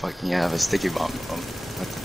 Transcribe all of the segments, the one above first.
fucking have a sticky bomb. Um, what the?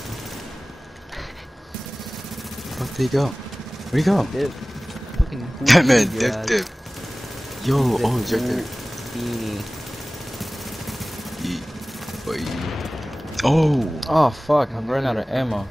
Where did he go? Where'd he go? Dip. Fucking Damn it, goofy, dip, yeah. dip. Yo, oh, he's right there. Beanie. Oh, Oh fuck, I'm running out of ammo.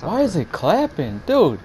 Why is it clapping? Dude!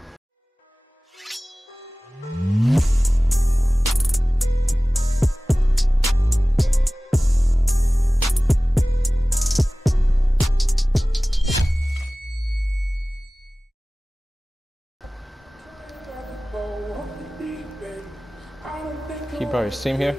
His team here.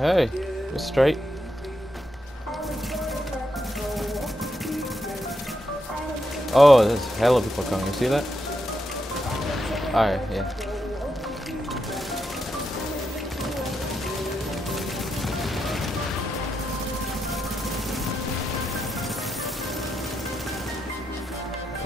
Hey, we're straight. Oh, there's hella people coming. You see that? Alright, yeah.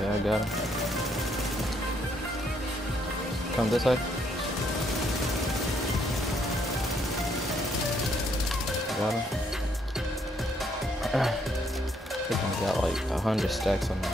Yeah, I got him. Come this side. Got him. I got like a hundred stacks on my.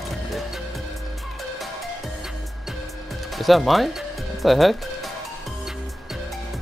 Is that mine? What the heck?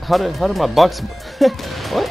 How did how did my box? what?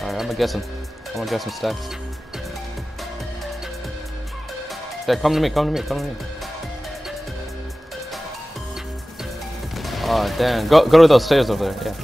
All right, I'm gonna get some. I'm gonna get some stacks. Yeah, come to me. Come to me. Come to me. Oh damn! Go go to those stairs over there. Yeah.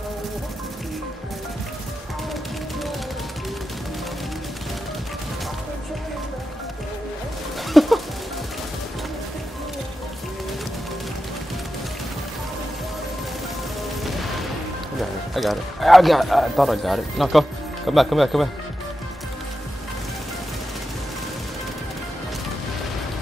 I got it. I got it. I got. I thought I got it. No, go. Come back. Come back. Come back.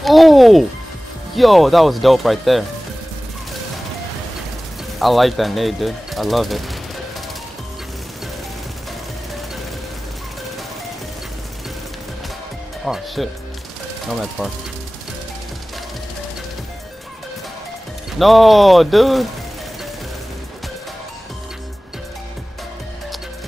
Oh, yo, that was dope right there. I like that nade, dude. I love it. Oh shit. Nomad Park. No, dude.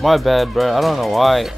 My bad, bro. I don't know why.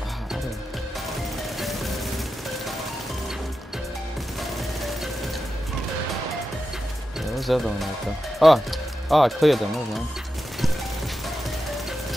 Where's the other one at though? Oh, oh, I cleared them. Mind.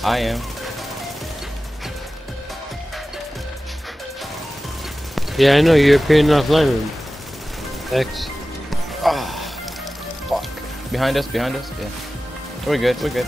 I am. Yeah, I know you're appearing offline. man. X. Ah, fuck. Behind us, behind us. Yeah. We're good. We're good.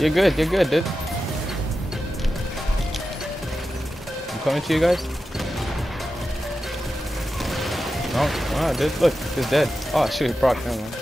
You're good. You're good, dude. I'm coming to you guys. No, ah, dude, look, he's dead. Oh shoot, he proc. Never mind.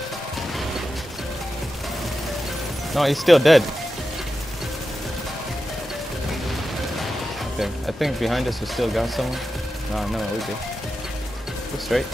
No, he's still dead. Okay, I think behind us we still got someone. No, no, we're good. We're straight.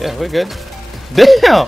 Yeah, we're good. Damn!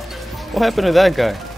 What happened to that guy?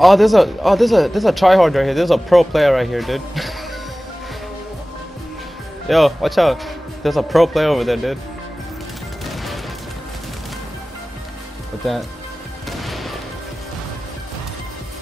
Oh, there's a oh there's a there's a tryhard right here. There's a pro player right here, dude. Yo, watch out. There's a pro player over there, dude. With that.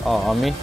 Oh, on me?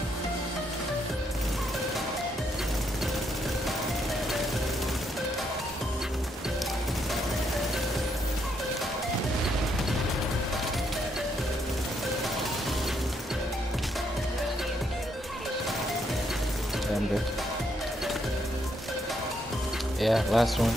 Yeah, last one.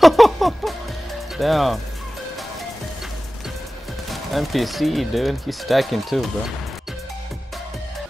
Damn. NPC, dude. He's stacking too, bro.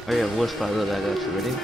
Oh yeah, war spot look, I got you ready.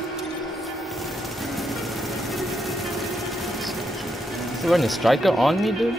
Is he running striker on me, dude?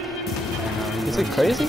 Is it crazy?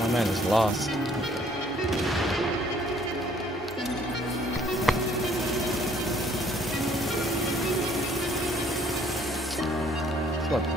My man is lost.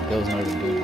Those not even doing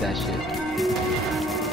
that shit.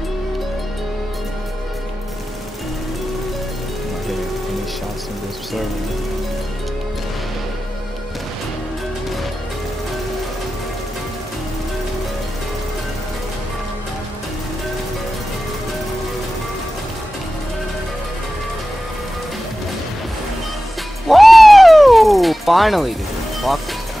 Finally, dude. Fuck this guy.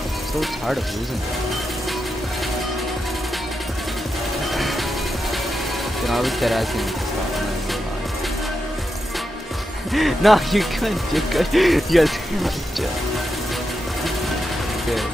I'm so tired of losing. Dude, I was dead ass getting pissed off. I'm not gonna lie. no, you're good. You're good. You guys are chill. Good.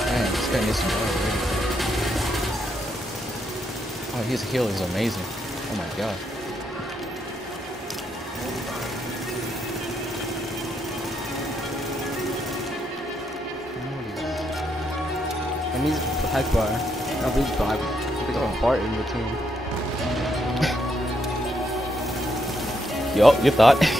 Man, this guy needs some more already. Oh, his heal is amazing. Oh my god. He's black bar. No, he's black. There's a part in between. Yo, you thought?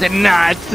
The nuts!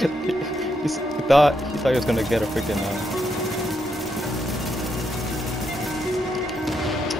he, he thought he thought he was gonna get a freaking. Uh...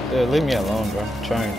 Dude, leave me alone, bro. I'm trying.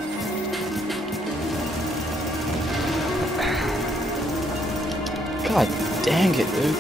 God dang it, dude.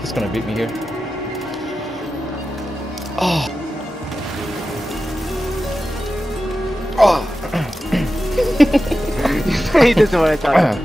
He's gonna beat me here. Oh. Oh. he doesn't want to talk.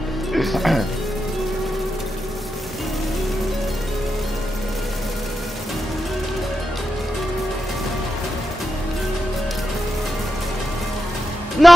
No!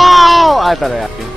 I thought I got you.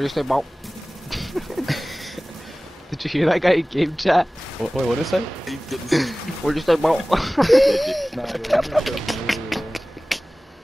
What did you say about? Did you hear that guy in game chat? Wait, wait what did it say? What did you say about?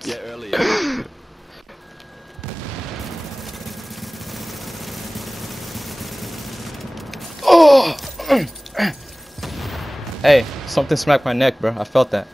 yeah, earlier. Oh! Hey, something smacked my neck, bro. I felt that.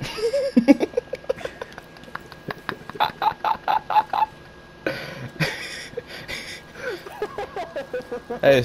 Hey,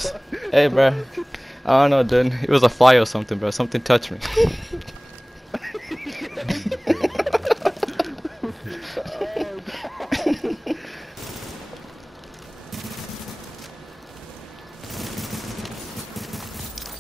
hey, bro. I don't know, dude. It was a fly or something, bro. Something touched me.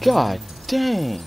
God dang.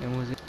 and was it?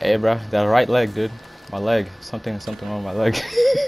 Hey, bro, that right leg, dude. My leg. Something, something wrong with my leg.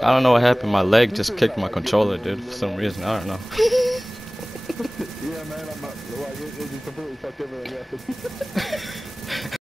I don't know what happened. My leg just kicked my controller, dude. For some reason, I don't know. Yeah, man, I'm not, like, it, it just completely fucked everything up.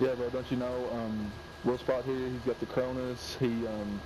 yeah, bro, don't you know, um, Willspot here, he's got the Cronus, he, um,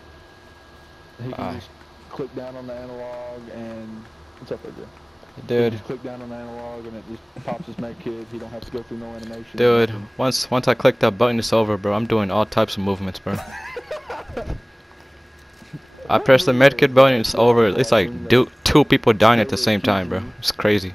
he can Ah. just click down on the analog and, what's up, AJ? Dude, just click down on analog and it just pops his med kit, he don't have to go through no animation. dude. Once, once I click that button, it's over, bro. I'm doing all types of movements, bro. I press the medkit button, it's over. It's like do, two people dying at the same time, bro. It's crazy.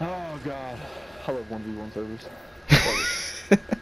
Oh, God, I love 1v1 servers.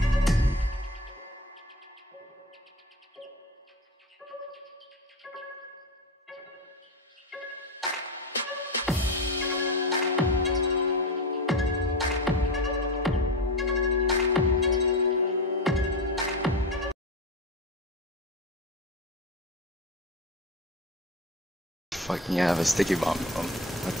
fucking have a sticky bomb. Um, what the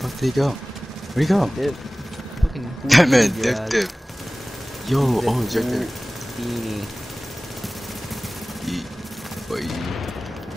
fuck did he go? Where'd he go? Dip. Fucking Damn it, dip God. dip. Yo, dip, oh, it's right there. E.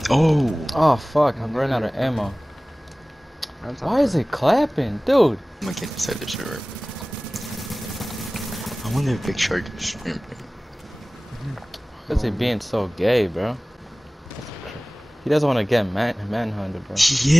Oh! Oh fuck, I'm running out of ammo. Why is it clapping? Dude! I'm gonna get inside the server. I wonder if Big Shark is streaming. That's it being so gay, bro. He doesn't want to get man manhunted, bro. Yeah.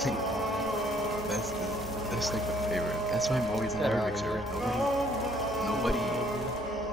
Thank you just like my favorite. That's why I'm always in yeah, Arabic server. Nobody, nobody,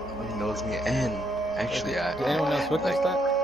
nobody knows me. And actually, I. Did anyone else witness like, that?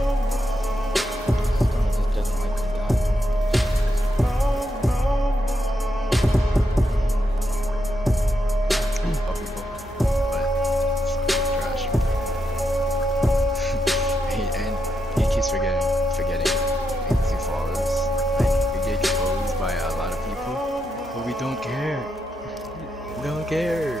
don't care.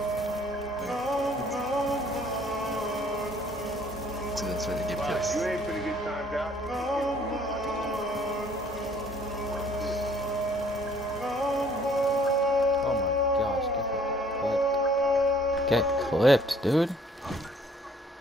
So that's where they get gifts. You ain't pretty good timed out. Oh my gosh, get clipped. Dude.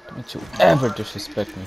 Don't you ever disrespect me.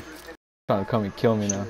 Trying to come and kill me now.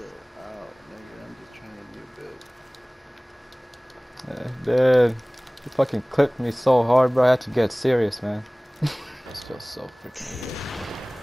Uh, dude fucking clipped me so hard, bro. I had to get serious, man. this feels so freaking weird.